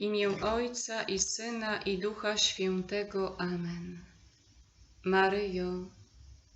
imię Ojca i Syna i Ducha Świętego. Amen. Maryjo,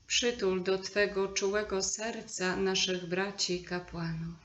przytul do Twego czułego serca naszych braci kapłanów.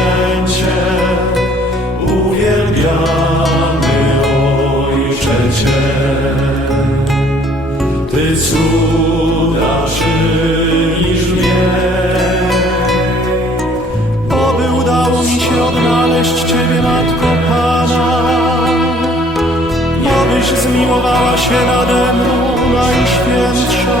Obyś zmiłowała się nade mną, Najświętsza.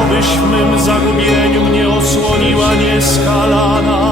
Obyś w mym zagubieniu mnie osłoniła nieskalana.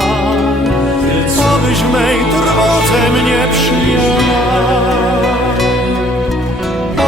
Obyś w mej trwodze mnie przyjęła.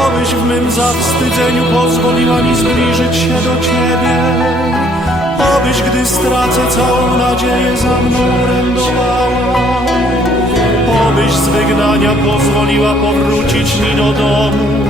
Obyś w mym zawstydzeniu pozwoliła mi zbliżyć się do Ciebie. Obyś, gdy stracę całą nadzieję, za mną orędowała. Obyś z wygnania pozwoliła powrócić mi do domu.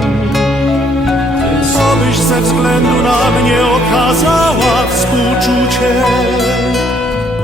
Obyś ze względu na mnie okazała współczucie.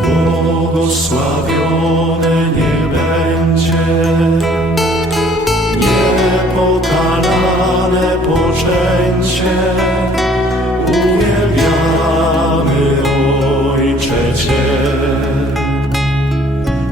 Błogosławione nie będzie niepokalane poczęcie.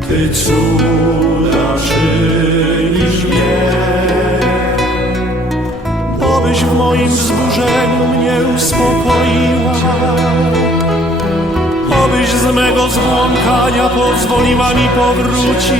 Ty cuda uspokoiła. Obyś z mego złąkania pozwoliła mi powrócić.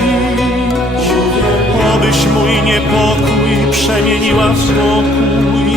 Obyś mój niepokój przemieniła w pokój.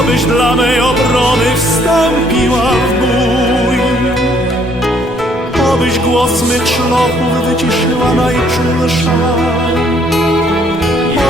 Obyś dla mej obrony wstąpiła w bój. Obyś głos mych szlochów wyciszyła najczulsza.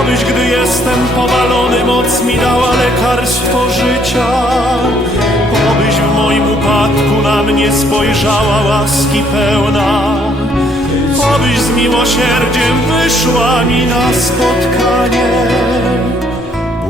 Obyś, gdy jestem powalony, moc mi dała lekarstwo życia. Obyś w moim upadku na mnie spojrzała łaski pełna. Obyś z miłosierdziem wyszła mi na spotkanie.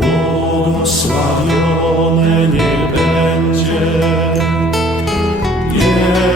Błogosławione nie będzie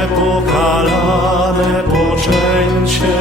niepokalane poczęcie.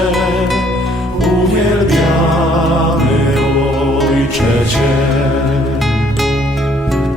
Uwielbiamy Ojcze Cię.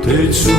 Ty cuda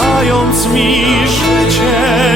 dając mi życie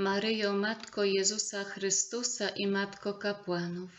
Maryjo, Matko Jezusa Chrystusa i Matko kapłanów,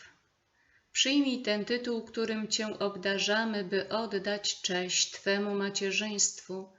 przyjmij ten tytuł, którym Cię obdarzamy, by oddać cześć Twemu macierzyństwu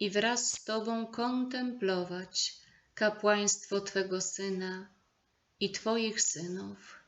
i wraz z Tobą kontemplować kapłaństwo Twego Syna i Twoich synów.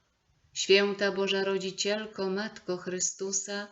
Święta Boża Rodzicielko, Matko Chrystusa,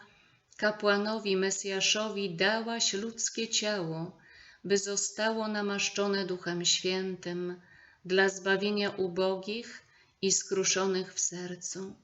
kapłanowi Mesjaszowi dałaś ludzkie ciało, by zostało namaszczone Duchem Świętym dla zbawienia ubogich i skruszonych w sercu.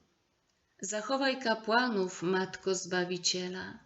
Zachowaj kapłanów, Matko Zbawiciela.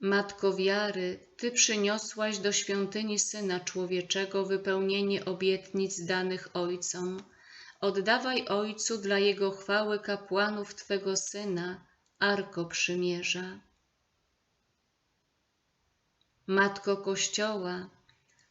Matko wiary, Ty przyniosłaś do świątyni Syna Człowieczego wypełnienie obietnic danych Ojcom. Oddawaj Ojcu dla Jego chwały kapłanów Twego Syna, Arko Przymierza. Matko Kościoła,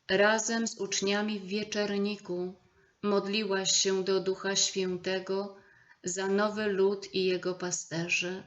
razem z uczniami w wieczerniku modliłaś się do Ducha Świętego za nowy lud i jego pasterzy.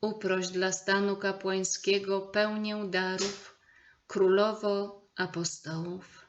Uproś dla stanu kapłańskiego pełnię darów królowo apostołów.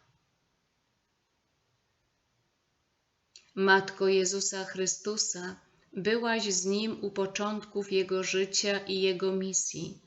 Matko Jezusa Chrystusa, byłaś z Nim u początków Jego życia i Jego misji.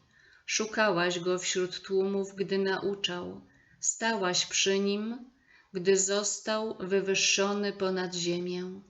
Szukałaś Go wśród tłumów, gdy nauczał. Stałaś przy Nim, gdy został wywyższony ponad ziemię.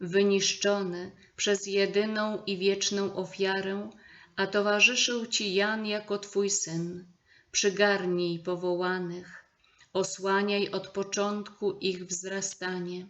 Wyniszczony przez jedyną i wieczną ofiarę, a towarzyszył Ci Jan jako Twój syn. Przygarnij powołanych, osłaniaj od początku ich wzrastanie,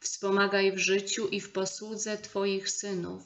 wspomagaj w życiu i w posłudze Twoich synów.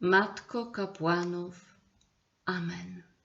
Matko kapłanów. Amen.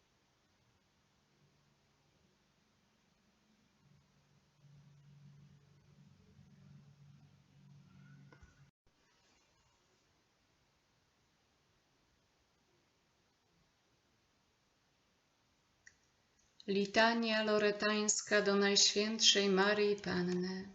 Litania loretańska do Najświętszej Maryi Panny.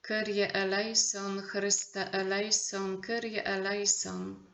Kyrie eleison, Chryste eleison, Kyrie eleison.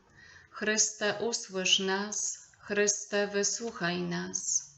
Chryste usłysz nas, Chryste wysłuchaj nas.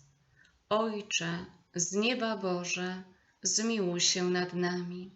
Ojcze, z nieba Boże, zmiłuj się nad nami.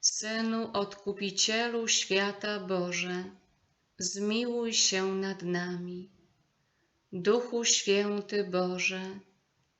Synu Odkupicielu świata Boże, zmiłuj się nad nami. Duchu Święty Boże,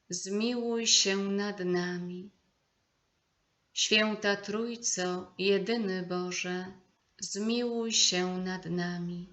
zmiłuj się nad nami. Święta Trójco, jedyny Boże, zmiłuj się nad nami.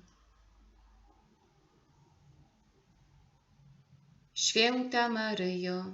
Święta Maryjo,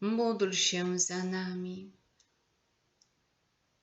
módl się za nami.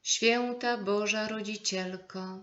Święta Boża Rodzicielko,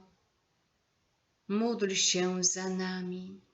módl się za nami.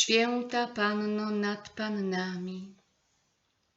Święta Panno nad Pannami,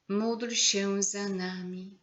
módl się za nami.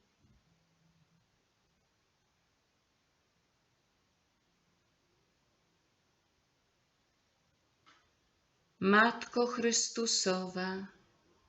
Matko Chrystusowa,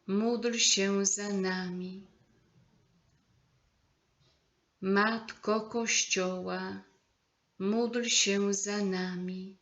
módl się za nami. Matko Kościoła, módl się za nami.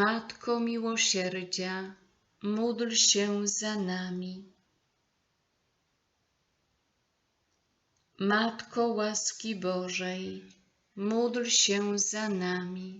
Matko miłosierdzia, módl się za nami. Matko łaski Bożej, módl się za nami.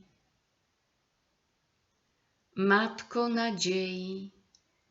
Matko nadziei,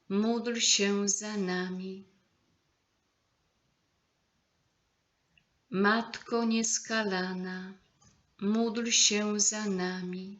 módl się za nami. Matko nieskalana, módl się za nami.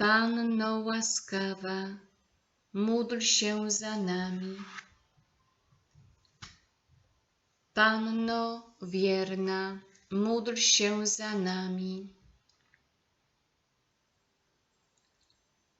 Panno łaskawa, módl się za nami. Panno wierna, módl się za nami.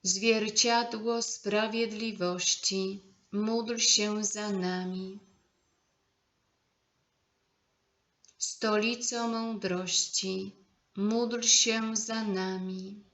Zwierciadło sprawiedliwości, módl się za nami. Stolico mądrości, módl się za nami.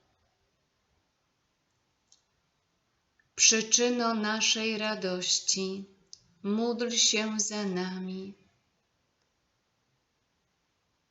Przyczyno naszej radości, módl się za nami.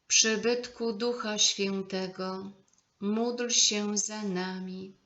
Przybytku Ducha Świętego, módl się za nami.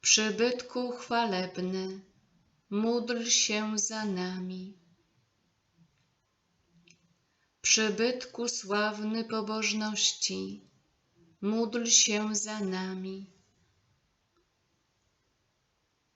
Przybytku chwalebny, módl się za nami. Przybytku sławny pobożności, módl się za nami.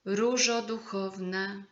Różo duchowna,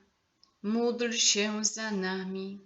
módl się za nami.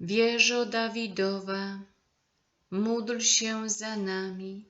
Wieżo Dawidowa, módl się za nami.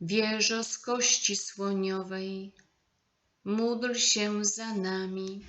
Wieżo z kości słoniowej, módl się za nami.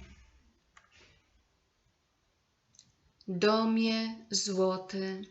Domie złoty,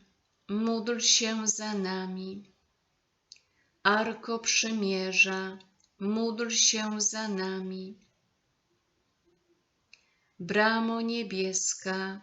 módl się za nami. Arko przymierza, módl się za nami. Bramo niebieska,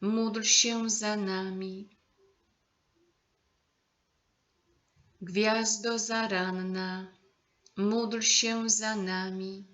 módl się za nami. Gwiazdo zaranna, módl się za nami.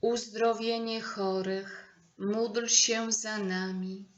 Uzdrowienie chorych, módl się za nami.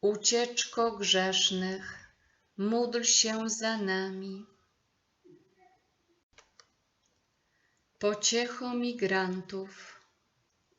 Ucieczko grzesznych, módl się za nami. Pociecho migrantów,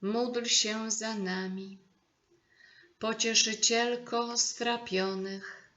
módl się za nami. Pocieszycielko strapionych,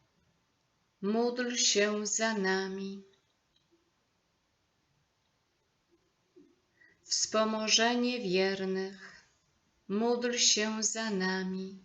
módl się za nami. Wspomożenie wiernych, módl się za nami.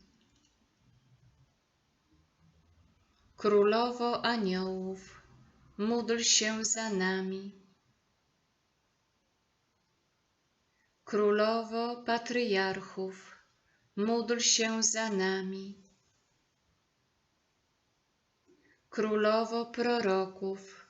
Królowo aniołów, módl się za nami. Królowo patriarchów, módl się za nami. Królowo proroków,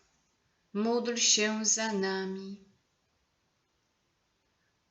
módl się za nami.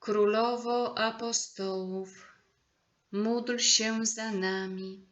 Królowo apostołów, módl się za nami.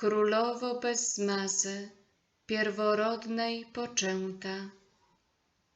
Królowo bez zmazy, pierworodnej poczęta,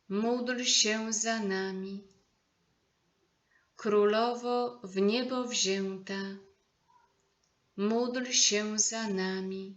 módl się za nami. Królowo w niebo wzięta, módl się za nami.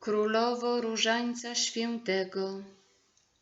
Królowo Różańca Świętego,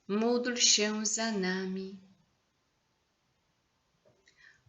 módl się za nami.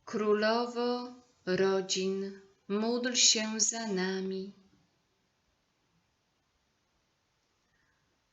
Królowo rodzin, módl się za nami.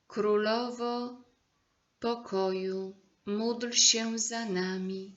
Królowo pokoju, módl się za nami.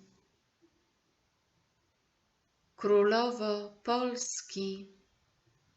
Królowo Polski,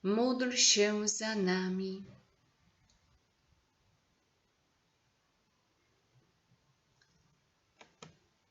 módl się za nami.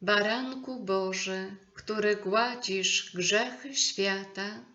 Baranku Boże, który gładzisz grzechy świata,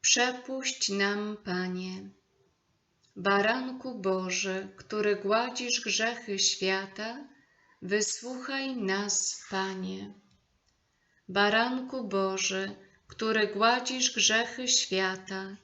przepuść nam, Panie. Baranku Boże, który gładzisz grzechy świata, wysłuchaj nas, Panie. Baranku Boże, który gładzisz grzechy świata,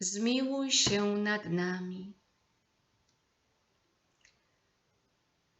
zmiłuj się nad nami.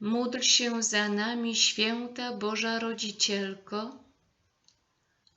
Módl się za nami, święta Boża Rodzicielko,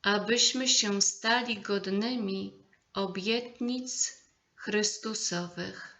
abyśmy się stali godnymi obietnic Chrystusowych.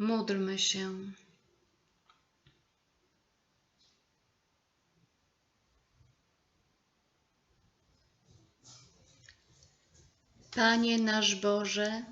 Módlmy się. Panie nasz Boże,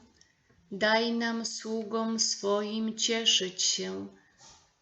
daj nam sługom swoim cieszyć się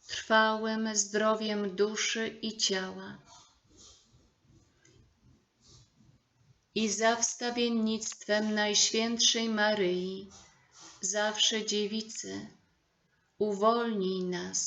trwałym zdrowiem duszy i ciała. I za wstawiennictwem Najświętszej Maryi, zawsze dziewicy, uwolnij nas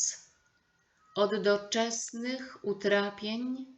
od doczesnych utrapień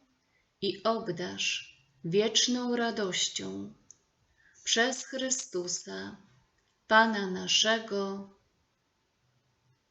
i obdarz wieczną radością przez Chrystusa, Pana naszego.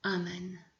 Amen.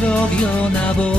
Pozdrowiona bądź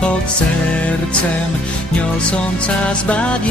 pod sercem niosąca zbawienie.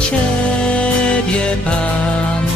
Ciebie Pan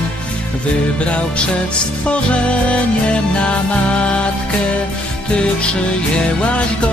wybrał przed stworzeniem na matkę, Ty przyjęłaś go.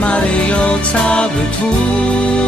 Maryjo, cały Twój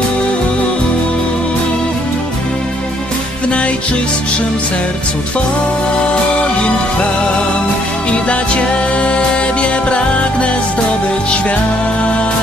w najczystszym sercu Twoim trwam i dla Ciebie pragnę zdobyć świat.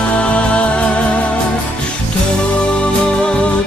Totus,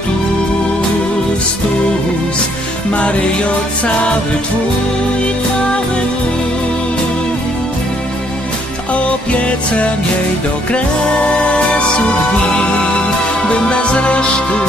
tus, Maryjo, cały Twój, w opiece miej do kresu dni, bym bez reszty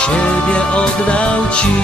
siebie oddał Ci.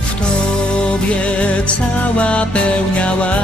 W Tobie cała pełnia łask,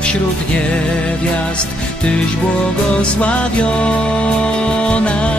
wśród niewiast Tyś błogosławiona,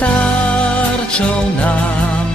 tarczą nam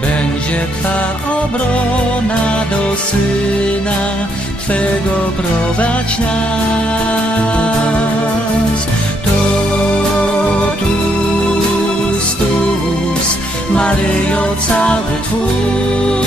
będzie Twa obrona do Syna Twego prowadź nas. Totus, tus, Maryjo, cały Twój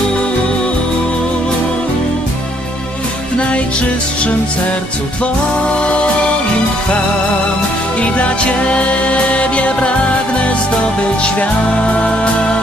w najczystszym sercu Twoim trwam i dla Ciebie pragnę zdobyć świat.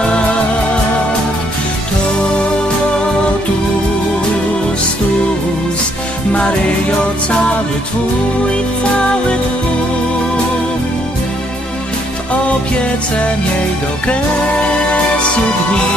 Maryjo, cały Twój, cały Twój, w opiece miej do kresu dni,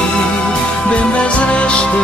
bym bez reszty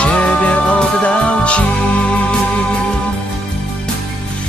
siebie oddał Ci.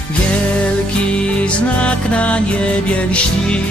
Wielki znak na niebie lśni,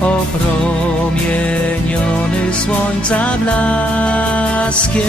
opromieniony słońca blaskiem,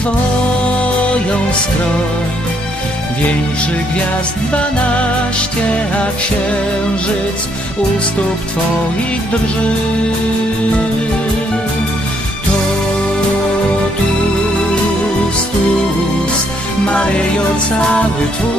Twoją skroń Wieńczy gwiazd dwanaście, a księżyc u stóp Twoich drży. Totus, tus, Maryjo cały Twój.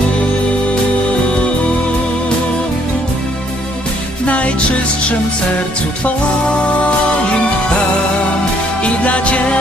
W najczystszym sercu Twoim trwam i dla Ciebie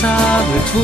cały Twój.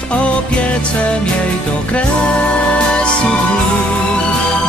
W opiece miej do kresu dni,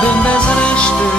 bym bez reszty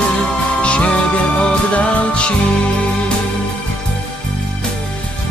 siebie oddał Ci.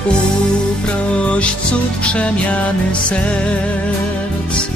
Uprość cud przemiany serc,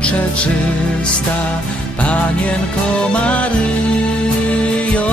przeczysta Panienko Maryjo,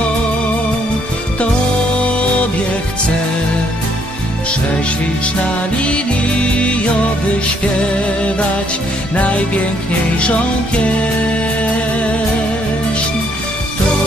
prześliczna Lilio wyśpiewać najpiękniejszą pieśń. Totus,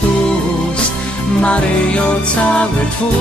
tus, Maryjo cały Twój.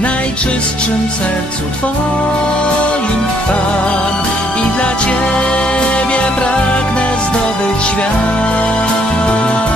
Najczystszym sercu Twoim trwam i dla Ciebie pragnę zdobyć świat.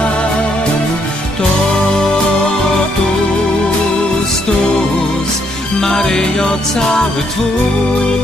Maryjo cały Twój.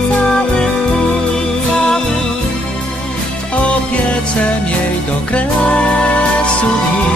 W opiece miej do kresu dni,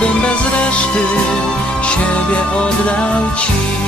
bym bez reszty siebie oddał Ci.